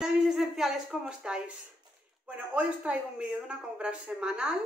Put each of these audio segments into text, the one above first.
Hola mis esenciales, ¿cómo estáis? Bueno, hoy os traigo un vídeo de una compra semanal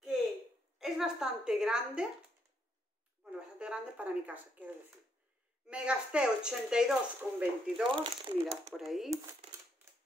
que es bastante grande, bueno, bastante grande para mi casa, quiero decir. Me gasté 82,22, mirad por ahí,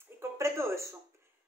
y compré todo eso.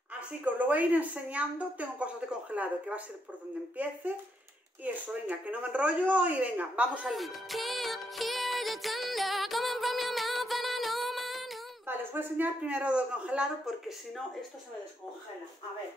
Así que os lo voy a ir enseñando, tengo cosas de congelado que va a ser por donde empiece. Y eso, venga, que no me enrollo y venga, vamos al lío. Voy a enseñar primero lo congelado porque si no esto se me descongela. A ver.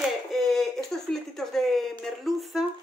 Eh, estos filetitos de merluza,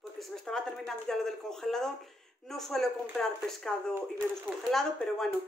porque se me estaba terminando ya lo del congelador, no suelo comprar pescado y menos congelado, pero bueno,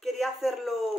quería hacerlo...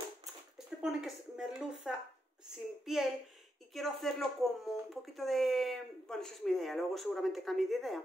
Este pone que es merluza sin piel y quiero hacerlo como un poquito de... Bueno, esa es mi idea, luego seguramente cambie de idea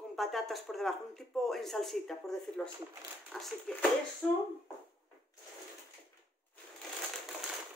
con patatas por debajo, un tipo en salsita, por decirlo así. Así que eso,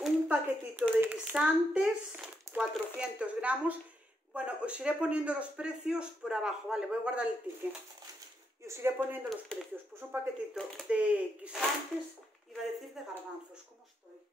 un paquetito de guisantes, 400 gramos. Bueno, os iré poniendo los precios por abajo, vale, voy a guardar el ticket. Y os iré poniendo los precios. Pues un paquetito de guisantes, iba a decir de garbanzos, ¿cómo estoy?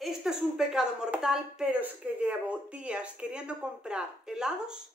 Esto es un pecado mortal, pero es que llevo días queriendo comprar helados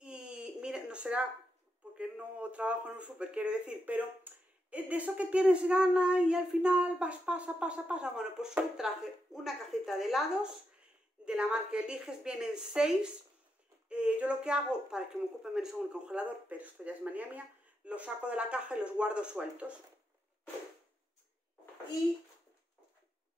y mira, no será porque no trabajo en un súper, quiero decir, pero de eso que tienes gana y al final vas, pasa, pasa, pasa. Bueno, pues hoy traje una cajita de helados de la marca Eliges, vienen seis. Eh, yo lo que hago, para que me ocupe menos en el congelador, pero esto ya es manía mía, los saco de la caja y los guardo sueltos. Y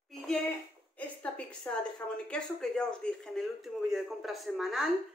pillé esta pizza de jamón y queso que ya os dije en el último vídeo de compra semanal,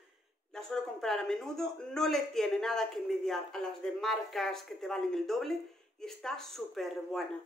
la suelo comprar a menudo, no le tiene nada que envidiar a las de marcas que te valen el doble y está súper buena.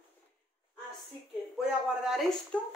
Así que voy a guardar esto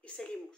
y seguimos.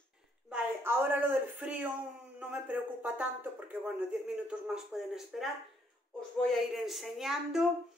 Vale, ahora lo del frío no me preocupa tanto porque bueno, 10 minutos más pueden esperar. Os voy a ir enseñando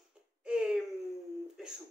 em, eso.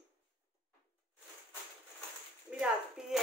Mirad, pillé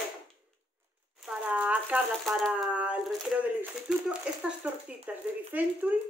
para Carla, para el recreo del instituto, estas tortitas de Vicenturi son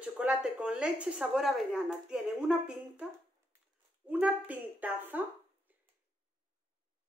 chocolate con leche sabor avellana. Tienen una pinta, una pintaza.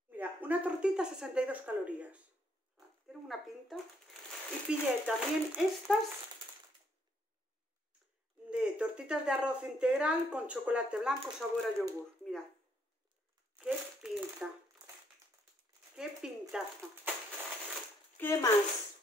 Mira, una tortita 62 calorías. Tienen una pinta. Y pillé también estas de tortitas de arroz integral con chocolate blanco sabor a yogur. Mira, qué pinta. ¡Qué pintaza! ¿Qué más?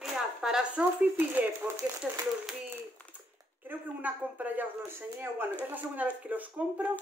Mirad, para Sofi pillé, porque estos los vi, creo que una compra ya os lo enseñé, bueno, es la segunda vez que los compro,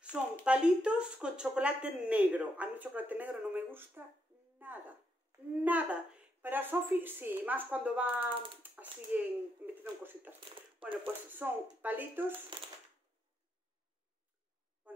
son palitos con chocolate negro. A mí chocolate negro no me gusta nada, nada. Para Sofi sí, más cuando va así en, metido en cositas. Bueno, pues son palitos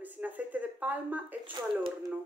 sin aceite de palma hecho al horno.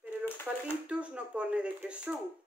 Pero los palitos no pone de qué son.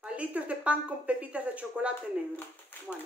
Palitos de pan con pepitas de chocolate negro. Bueno,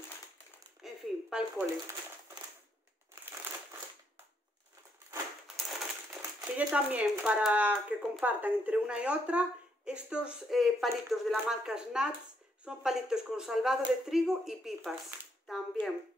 en fin, pal cole. Pillé también para que compartan entre una y otra estos eh, palitos de la marca Snats. Son palitos con salvado de trigo y pipas. También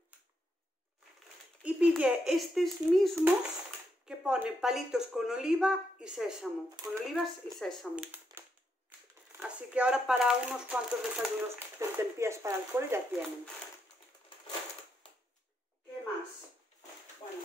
y pillé estos mismos que pone palitos con oliva y sésamo, con olivas y sésamo. Así que ahora para unos cuantos desayunos tentempiés para el cole ya tienen. ¿Qué más? Bueno,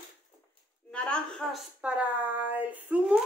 naranjas para el zumo,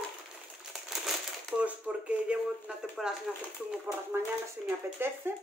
pues porque llevo una temporada sin hacer zumo por las mañanas y me apetece.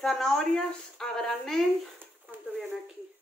zanahorias a granel, ¿cuánto viene aquí?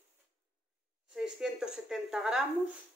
670 gramos,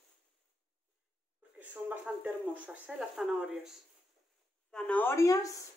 son bastante hermosas ¿eh? las zanahorias. Zanahorias,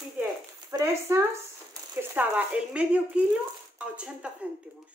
pillé fresas, que estaba el medio kilo a 80 céntimos.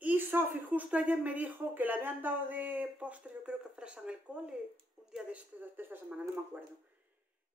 Y Sofi justo ayer me dijo que le habían dado de postre, yo creo que fresa en el cole, un día de, este, de esta semana, no me acuerdo.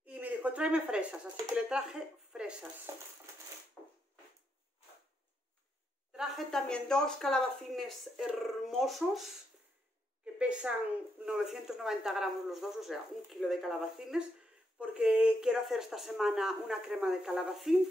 Y me dijo, tráeme fresas, así que le traje fresas. Traje también dos calabacines hermosos que pesan 990 gramos los dos, o sea, un kilo de calabacines, porque quiero hacer esta semana una crema de calabacín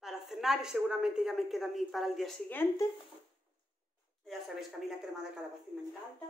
para cenar y seguramente ya me queda a mí para el día siguiente. Ya sabéis que a mí la crema de calabacín me encanta.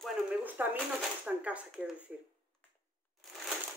Bueno, me gusta a mí, no me gusta en casa, quiero decir.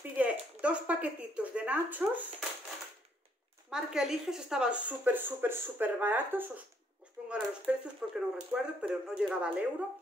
Pillé dos paquetitos de nachos. Marca Eliges, estaban súper, súper, súper baratos. Os, os, pongo ahora los precios porque no recuerdo, pero no llegaba al euro.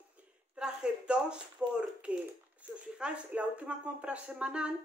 Traje dos porque, si os fijáis, la última compra semanal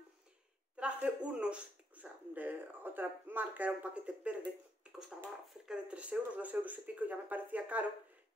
traje unos sea, de otra marca, era un paquete verde que costaba cerca de 3 euros, 2 euros y pico, ya me parecía caro,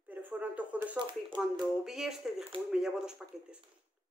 pero fue un antojo de Sofi. Cuando vi este dije, uy, me llevo dos paquetes,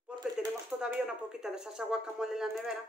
porque tenemos todavía una poquita de salsa guacamole en la nevera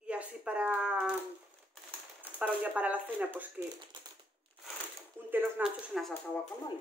y así para, para un día para la cena, pues que unte los nachos en la salsa guacamole.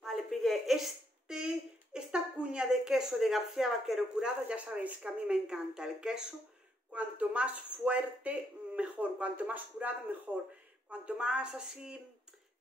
Vale, pillé este esta cuña de queso de García Vaquero curado, ya sabéis que a mí me encanta el queso. Cuanto más fuerte, mejor. Cuanto más curado, mejor. Cuanto más así,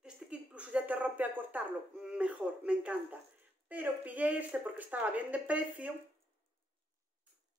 este que incluso ya te rompe a cortarlo, mejor. Me encanta. Pero pillé este porque estaba bien de precio.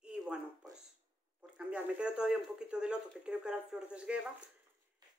Y bueno, pues por cambiar. Me queda todavía un poquito del otro, que creo que era el flor de esgueva.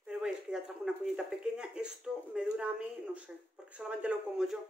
Pero veis que ya trajo una cuñita pequeña. Esto me dura a mí, no sé, porque solamente lo como yo.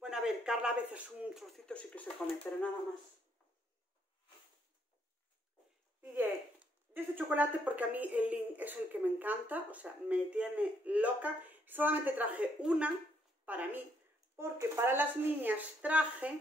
Bueno, a ver, Carla a veces un trocito sí que se come, pero nada más. Pillé de este chocolate porque a mí el Link es el que me encanta, o sea, me tiene loca. Solamente traje una para mí, porque para las niñas traje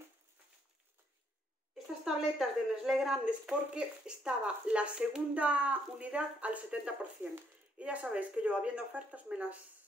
estas tabletas de Nestlé grandes porque estaba la segunda unidad al 70%. Y ya sabéis que yo, habiendo ofertas, me las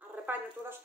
arrepaño todas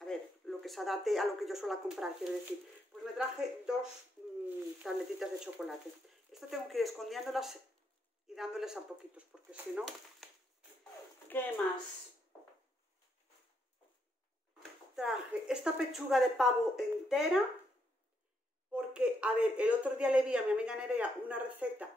a ver, lo que se adapte a lo que yo suelo comprar, quiero decir. Pues me traje dos mmm, tabletitas de chocolate. Esto tengo que ir escondiéndolas y dándoles a poquitos, porque si no... ¿Qué más? Traje esta pechuga de pavo entera, porque, a ver, el otro día le vi a mi amiga Nerea una receta,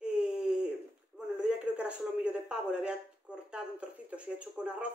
eh, bueno, el día creo que era solo millo de pavo, le había cortado en trocitos y hecho con arroz,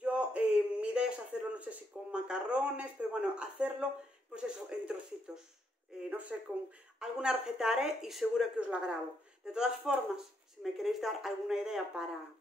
yo, eh, mi idea es hacerlo, no sé si con macarrones, pero bueno, hacerlo, pues eso, en trocitos. Eh, no sé, con alguna receta haré y seguro que os la grabo. De todas formas, si me queréis dar alguna idea para,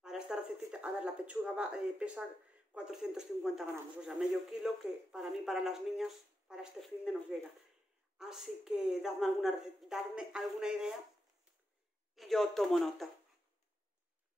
para esta recetita, a ver, la pechuga eh, pesa 450 gramos, o sea, medio kilo, que para mí, para las niñas, para este fin de nos llega. Así que dadme alguna, alguna idea y yo tomo nota.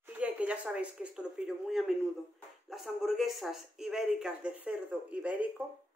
Pillé, que ya sabéis que esto lo pillo muy a menudo, las hamburguesas ibéricas de cerdo ibérico.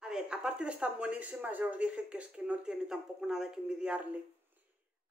A ver, aparte de estar buenísimas, ya os dije que es que no tiene tampoco nada que envidiarle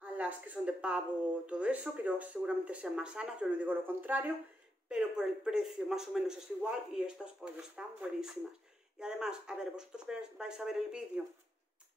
a las que son de pavo todo eso, que yo seguramente sean más sanas, yo no digo lo contrario, pero por el precio más o menos es igual y estas pues están buenísimas. Y además, a ver, vosotros vais a ver el vídeo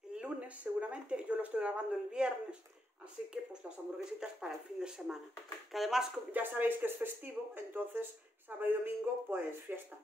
el lunes seguramente, yo lo estoy grabando el viernes, Así que pues las hamburguesitas para el fin de semana. Que además ya sabéis que es festivo, entonces sábado y domingo pues fiesta.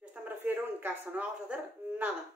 Fiesta me refiero en casa, no vamos a hacer nada.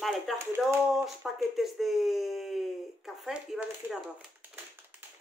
Vale, traje dos paquetes de café, iba a decir arroz.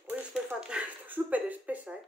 Hoy estoy fatal, súper espesa, ¿eh?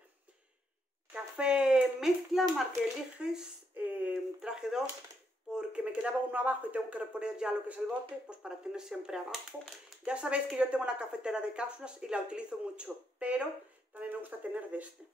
Café mezcla, marca Eliges, eh, traje dos porque me quedaba uno abajo y tengo que reponer ya lo que es el bote, pues para tener siempre abajo. Ya sabéis que yo tengo una cafetera de cápsulas y la utilizo mucho, pero también me gusta tener de este.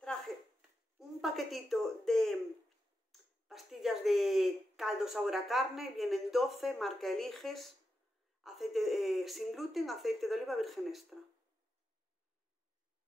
Traje un paquetito de pastillas de caldo sabor a carne, vienen 12, marca Eliges, aceite eh, sin gluten, aceite de oliva virgen extra.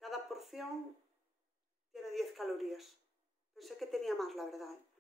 Cada porción tiene 10 calorías. Pensé que tenía más, la verdad. ¿eh?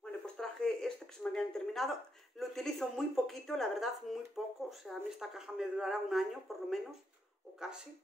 Bueno, pues traje este que se me habían terminado. Lo utilizo muy poquito, la verdad, muy poco. O sea, a mí esta caja me durará un año, por lo menos, o casi.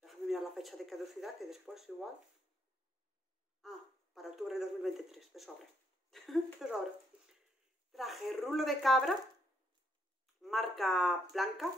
Déjame mirar la fecha de caducidad, que después igual. Ah, para octubre de 2023, de sobra. de sobra. Traje rulo de cabra, marca blanca,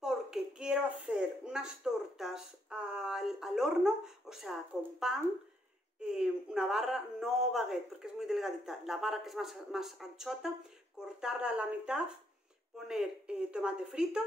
porque quiero hacer unas tortas al, al horno, o sea, con pan, eh, una barra, no baguette, porque es muy delgadita, la barra que es más, más anchota, cortarla a la mitad, poner eh, tomate frito,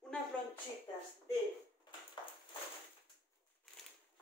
unas lonchitas de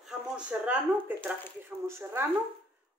jamón serrano, que traje aquí jamón serrano,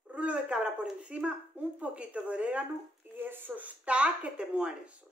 rulo de cabra por encima, un poquito de orégano y eso está que te mueres.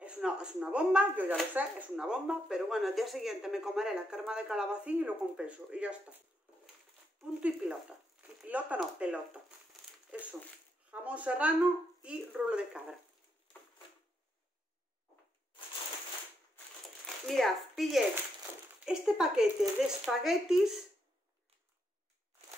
Es una, es una bomba, yo ya lo sé, es una bomba, pero bueno, al día siguiente me comeré la crema de calabacín y lo compenso y ya está. Punto y pilota. Y pilota no, pelota. Eso, jamón serrano y rulo de cabra. Mirad, pillé este paquete de espaguetis.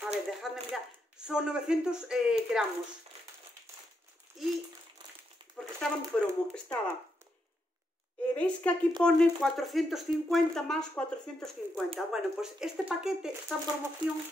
A ver, dejadme mirar. Son 900 eh, gramos. Y, porque estaba en promo, estaba... ¿Veis que aquí pone 450 más 450? Bueno, pues este paquete está en promoción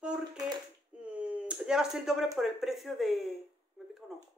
porque mmm, llevas el doble por el precio de... Me pica un ojo.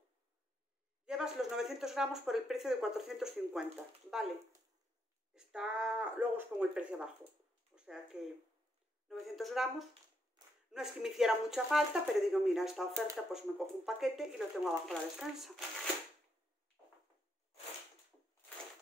Llevas los 900 gramos por el precio de 450, ¿vale? Está... Luego os pongo el precio abajo. O sea que 900 gramos. No es que me hiciera mucha falta, pero digo, mira, esta oferta, pues me cojo un paquete y lo tengo abajo la descansa.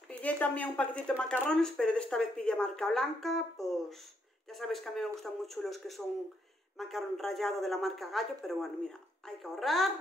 Pillé también un paquetito de macarrones, pero de esta vez pillé marca blanca, pues ya sabéis que a mí me gustan mucho los que son macarrón rallado de la marca Gallo, pero bueno, mira, hay que ahorrar,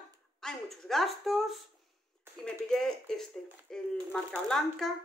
hay muchos gastos y me pillé este, el marca blanca,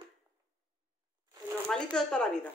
el normalito de toda la vida.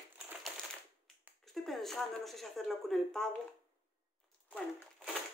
Estoy pensando, no sé si hacerlo con el pavo. Bueno,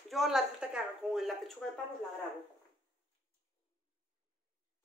yo la receta que haga con la pechuga de pavo la grabo.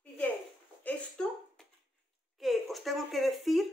Pillé esto, que os tengo que decir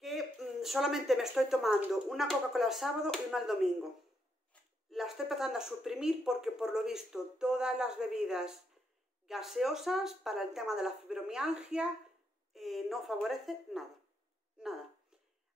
que mmm, solamente me estoy tomando una Coca-Cola el sábado y una el domingo. La estoy empezando a suprimir porque por lo visto todas las bebidas gaseosas para el tema de la fibromialgia eh, no favorece nada, nada.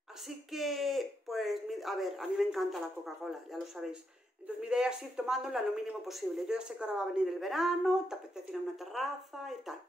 Así que, pues, a ver, a mí me encanta la Coca-Cola, ya lo sabéis. Entonces mi idea es ir tomándola lo mínimo posible. Yo ya sé que ahora va a venir el verano, te apetece ir a una terraza y tal.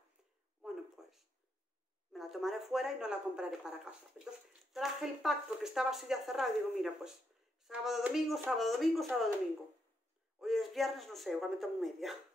Bueno, pues me la tomaré fuera y no la compraré para casa. Entonces traje el pack porque estaba así ya cerrado y digo, mira, pues sábado, domingo, sábado, domingo, sábado, domingo. Hoy es viernes, no sé, igual me tomo media.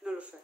No lo sé.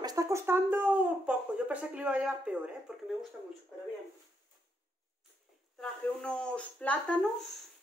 Me está costando poco. Yo pensé que lo iba a llevar peor, ¿eh? porque me gusta mucho, pero bien. Traje unos plátanos.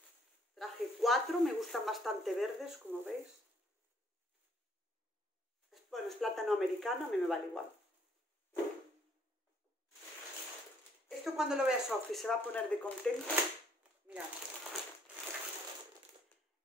Traje cuatro, me gustan bastante verdes, como veis. Bueno, es plátano americano, a mí me vale igual. Esto cuando lo vea Sofi se va a poner de contento. Mirad.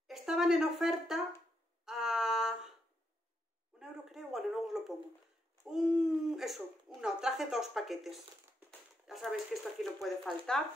Estaban en oferta a un euro creo, bueno, luego os lo pongo. Un, eso, no, traje dos paquetes. Ya sabéis que esto aquí no puede faltar.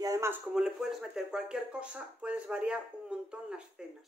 Y además, como le puedes meter cualquier cosa, puedes variar un montón las cenas.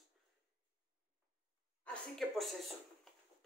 Así que pues eso.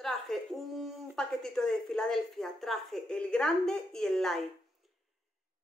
Traje un paquetito de Filadelfia, traje el grande y el light.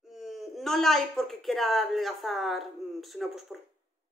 Mm, no light porque quiera adelgazar, mm, sino pues por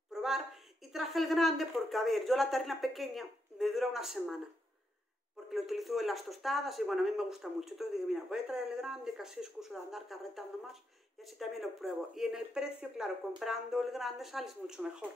probar. Y traje el grande porque, a ver, yo la tarina pequeña me dura una semana. Porque lo utilizo en las tostadas y bueno, a mí me gusta mucho. Entonces digo, mira, voy a traer el grande, casi excuso de andar carretando más. Y así también lo pruebo. Y en el precio, claro, comprando el grande sales mucho mejor.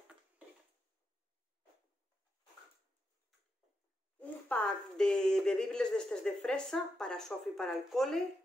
Un pack de bebibles de estos de fresa para Sofi para el cole.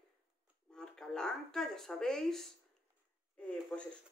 Marca blanca, ya sabéis. Eh, pues eso.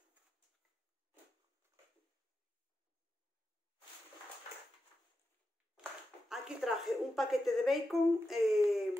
Aquí traje un paquete de bacon eh,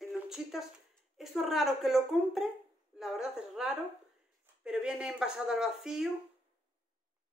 en lonchitas. Esto es raro que lo compre, la verdad es raro, pero viene envasado al vacío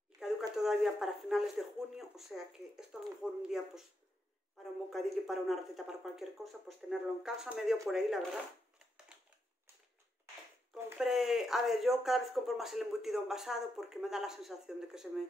y caduca todavía para finales de junio, o sea que esto a lo mejor un día pues para un bocadillo, para una receta, para cualquier cosa, pues tenerlo en casa, medio por ahí, la verdad. Compré, a ver, yo cada vez compro más el embutido envasado porque me da la sensación de que se me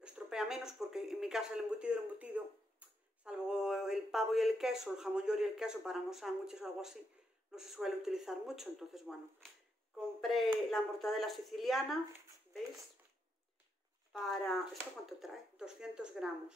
estropea menos, porque en mi casa el embutido, el embutido, salvo el pavo y el queso, el jamón york y el queso para unos sándwiches o algo así, no se suele utilizar mucho, entonces bueno. Compré la mortadela siciliana, ¿veis? Para, ¿esto cuánto trae? 200 gramos,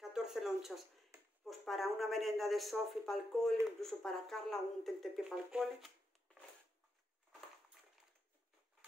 14 lonchas. Pues para una merienda de Sofi para el cole, incluso para Carla un tentepié para el cole.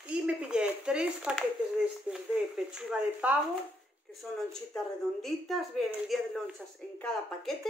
Y me pillé tres paquetes de estos de pechuga de pavo, que son lonchitas redonditas, vienen 10 lonchas en cada paquete,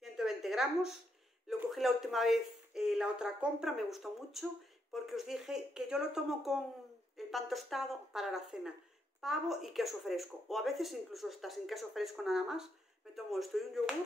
120 gramos. Lo cogí la última vez, eh, la otra compra, me gustó mucho, porque os dije que yo lo tomo con el pan tostado para la cena, pavo y queso fresco, o a veces incluso está sin queso fresco nada más, me tomo esto y un yogur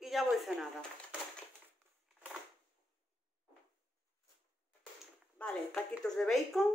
y ya voy cenada. Vale, taquitos de bacon,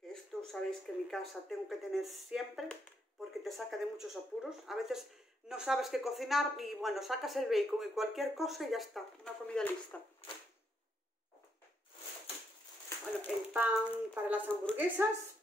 que esto sabéis que en mi casa tengo que tener siempre porque te saca de muchos apuros. A veces no sabes qué cocinar y bueno, sacas el bacon y cualquier cosa y ya está, una comida lista. Bueno, el pan para las hamburguesas,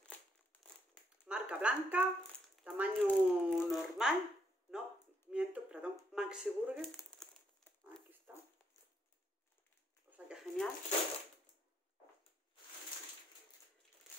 marca blanca, tamaño normal, no, perdón, Maxi Burger. Aquí está. O sea que genial.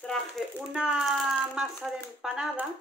Traje una masa de empanada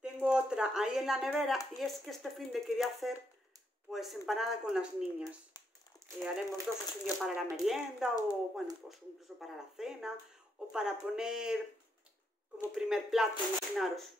tengo otra ahí en la nevera y es que este fin de quería hacer pues empanada con las niñas. Eh, haremos dos así para la merienda o bueno, pues incluso para la cena o para poner como primer plato, imaginaros.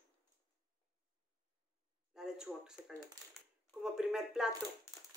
La lechuga que se cayó. Como primer plato,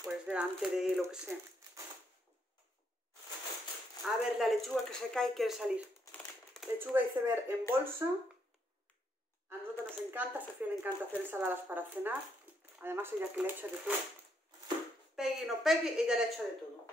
pues delante de lo que sea. A ver, la lechuga que se cae quiere salir. Lechuga iceberg en bolsa, a nosotros nos encanta, a Sofía le encanta hacer ensaladas para cenar. Además, ella que le echa de todo. Pegue y no pegue, ella le echa de todo.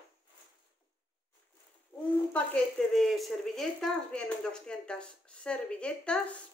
Un paquete de servilletas, vienen 200 servilletas,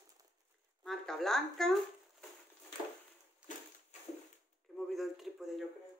marca blanca. El trípode, yo creo.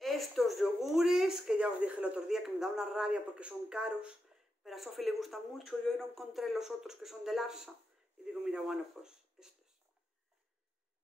Estos yogures, que ya os dije el otro día que me da una rabia porque son caros pero a Sofi le gusta mucho y hoy no encontré los otros que son de Larsa. Y digo, mira, bueno, pues estos.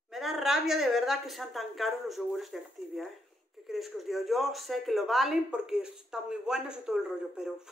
Me da rabia de verdad que sean tan caros los yogures de Activia, ¿eh? ¿Qué queréis que os diga? Yo sé que lo valen porque están muy buenos y todo el rollo, pero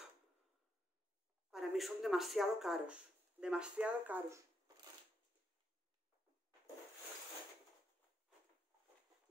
para mí son demasiado caros. Demasiado caros.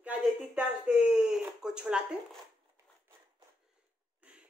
Galletitas de cocholate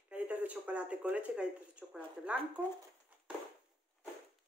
galletas de chocolate con leche, galletas de chocolate blanco.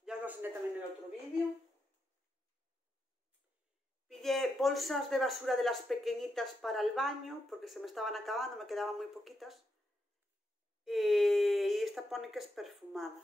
Ya os lo enseñé también en el otro vídeo. Pillé bolsas de basura de las pequeñitas para el baño, porque se me estaban acabando, me quedaban muy poquitas. Eh, y esta pone que es perfumada.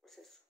Pues eso.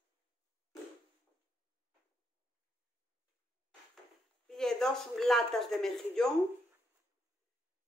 Pillé dos latas de mejillón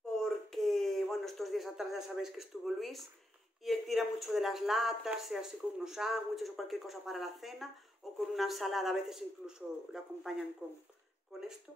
porque, bueno, estos días atrás ya sabéis que estuvo Luis y él tira mucho de las latas, sea así con unos sándwiches o cualquier cosa para la cena, o con una ensalada, a veces incluso lo acompañan con, con esto.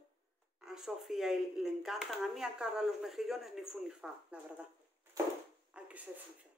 A Sofía le encantan, a mí a Carla los mejillones ni fu ni fa, la verdad. Hay que ser sinceros.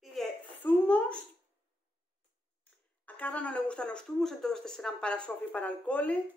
Pide zumos. Carla no le gustan los zumos, entonces serán para Sofía y para el cole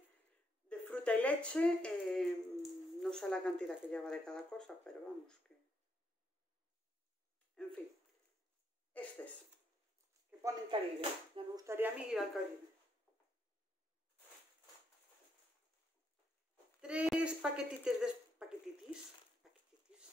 de fruta y leche, eh, no sé la cantidad que lleva de cada cosa, pero vamos, que... En fin, este es, que ponen Caribe. Ya me gustaría a mí ir al Caribe. Tres paquetitos de... paquetitis, paquetitis,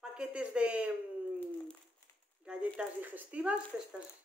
paquetes de mm, galletas digestivas, estas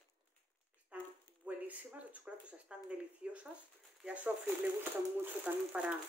están buenísimas, de chocolate, están deliciosas y a Sofi le gustan mucho también para,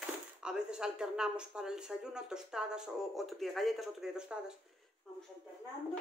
a veces alternamos para el desayuno tostadas o otro día galletas, otro día tostadas. Vamos alternando.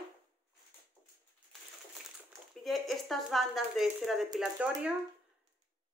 Pillé estas bandas de cera depilatoria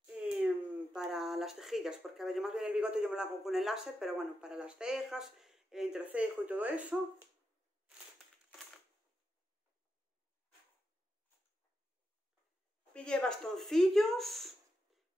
em, para las cejillas, porque a ver, más bien el bigote yo me lo hago con el láser, pero bueno, para las cejas, el entrecejo y todo eso. Pillé bastoncillos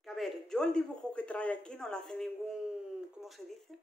a ver, yo el dibujo que trae aquí no lo hace ningún... ¿Cómo se dice?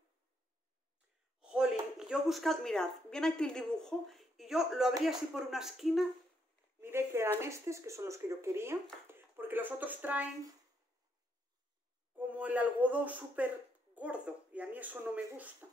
Jolín, y yo buscado, mirad, viene aquí el dibujo y yo lo abrí así por una esquina, miré que eran estos, que son los que yo quería, porque los otros traen como el algodón súper gordo y a mí eso no me gusta.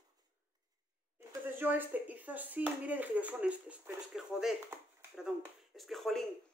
Entonces yo este hice así, mire, dije yo, son estos, pero es que joder, perdón, es que jolín,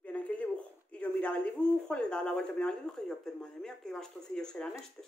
viene aquí el dibujo. Y yo miraba el dibujo, le daba la vuelta, miraba el dibujo y yo, pero madre mía, qué bastoncillos eran estos.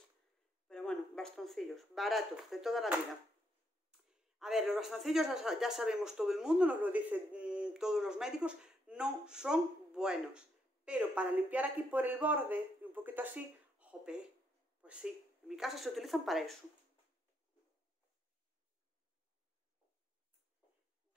Pero bueno, bastoncillos, baratos, de toda la vida. A ver, los bastoncillos ya sabemos todo el mundo, nos lo dicen mm, todos los médicos, no son buenos. Pero para limpiar aquí por el borde, un poquito así, jope, pues sí, en mi casa se utilizan para eso.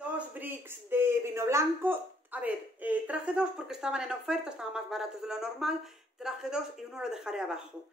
dos bricks de vino blanco. A ver, eh, traje dos porque estaban en oferta, estaban más baratos de lo normal. Traje dos y uno lo dejaré abajo.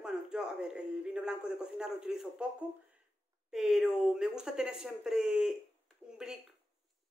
bueno, yo, a ver, el vino blanco de cocinar lo utilizo poco, pero me gusta tener siempre un brick,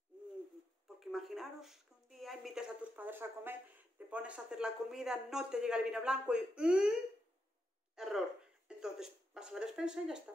mm, porque imaginaros que un día invites a tus padres a comer, te pones a hacer la comida, no te llega el vino blanco y... Mmm, error. Entonces vas a la despensa y ya está.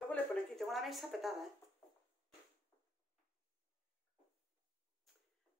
Luego le ponen aquí, tengo una mesa petada, ¿eh?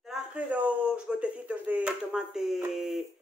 Traje dos botecitos de tomate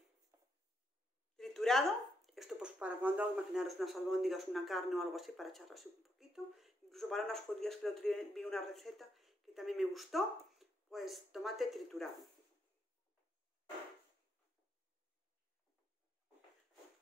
triturado. Esto pues para cuando imaginaros unas albóndigas, una carne o algo así, para echarlo así un poquito. Incluso para unas judías que el otro día vi una receta que también me gustó. Pues tomate triturado.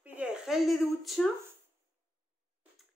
Pillé gel de ducha.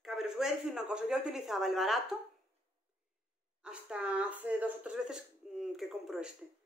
Que a os voy a decir una cosa. Yo utilizaba el barato hasta hace dos o tres veces mm, que compro este.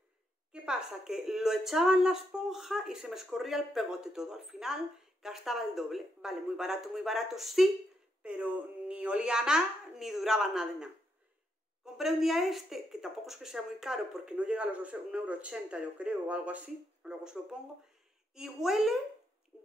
¿Qué pasa? Que lo echaba en la esponja y se me escorría el pegote todo. Al final gastaba el doble. Vale, muy barato, muy barato, sí, pero ni olía nada, ni duraba nada de nada. Compré un día este, que tampoco es que sea muy caro, porque no llega a los 1,80€ yo creo, o algo así, luego se lo pongo, y huele,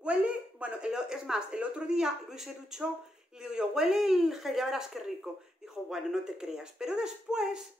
huele, bueno, es más, el otro día Luis se duchó y le digo yo, huele el gel, ya verás qué rico. Dijo, bueno, no te creas. Pero después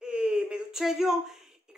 eh, me duché yo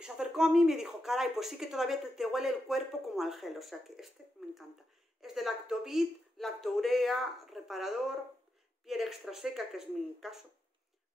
se acercó a mí y me dijo, caray, pues sí que todavía te, huele el cuerpo como al gel, o sea que este me encanta. Es de Lactobit, Lactourea, reparador, piel extra seca, que es mi caso.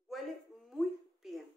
Huele muy bien.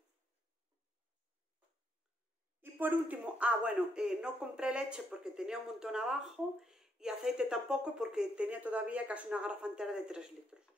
Y por último, ah, bueno, eh, no compré leche porque tenía un montón abajo y aceite tampoco porque tenía todavía casi una garrafa entera de 3 litros.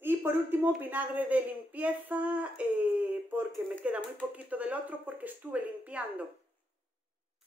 Y por último, vinagre de limpieza, eh, porque me queda muy poquito del otro, porque estuve limpiando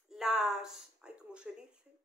las, ay, ¿cómo se dice?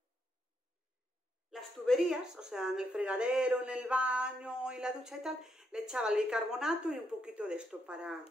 Las tuberías, o sea, en el fregadero, en el baño y la ducha y tal, le echaba el bicarbonato y un poquito de esto para,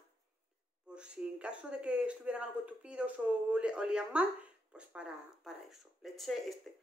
por si en caso de que estuvieran algo tupidos o olían mal, pues para, para eso. Le eché este.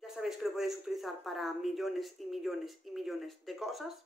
Ya sabéis que lo podéis utilizar para millones y millones y millones de cosas.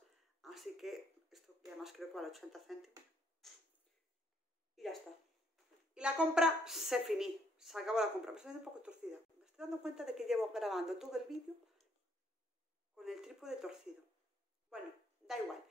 Así que esto además creo que vale 80 céntimos. Y ya está. Y la compra se finí. Se acabó la compra. Me estoy un poco torcida. Me estoy dando cuenta de que llevo grabando todo el vídeo con el trípode torcido. Bueno, da igual.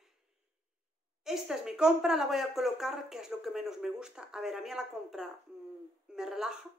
Esta es mi compra, la voy a colocar, que es lo que menos me gusta. A ver, a mí la compra mm, me relaja.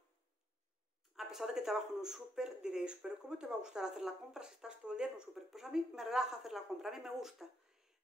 A pesar de que trabajo en un súper, diréis, pero ¿cómo te va a gustar hacer la compra si estás todo el día en un súper? Pues a mí me relaja hacer la compra, a mí me gusta.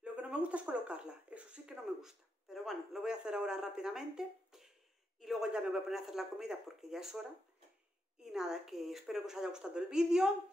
Lo que no me gusta es colocarla, eso sí que no me gusta. Pero bueno, lo voy a hacer ahora rápidamente y luego ya me voy a poner a hacer la comida porque ya es hora. Y nada, que espero que os haya gustado el vídeo.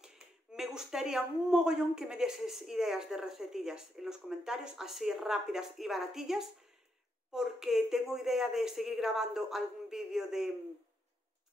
Me gustaría un mogollón que me dieses ideas de recetillas en los comentarios, así rápidas y baratillas, porque tengo idea de seguir grabando algún vídeo de,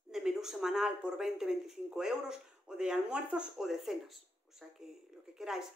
de menú semanal por 20-25 euros, o de almuerzos o de cenas, o sea que lo que queráis.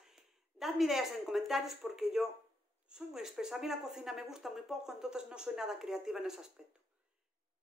Dadme ideas en comentarios porque yo soy muy espesa. A mí la cocina me gusta muy poco, entonces no soy nada creativa en ese aspecto.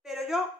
Pero yo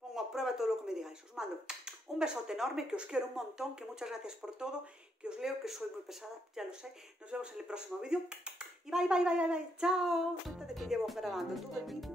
pongo a prueba todo lo que me digáis. Os mando un besote enorme, que os quiero un montón, que muchas gracias por todo, que os leo, que soy muy pesada, ya lo sé. Nos vemos en el próximo vídeo. Y bye, bye, bye, bye, bye. Chao. Cuenta de que llevo grabando todo el vídeo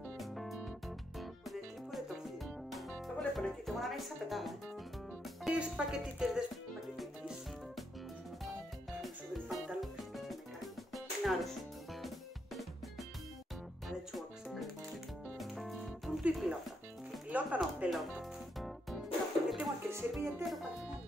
con el tipo de torcido. Luego le pongo aquí, tengo una mesa petada. ¿eh? Tres paquetitos de Punto y pilota. Pilota no, pelota. Porque tengo aquí el servilletero para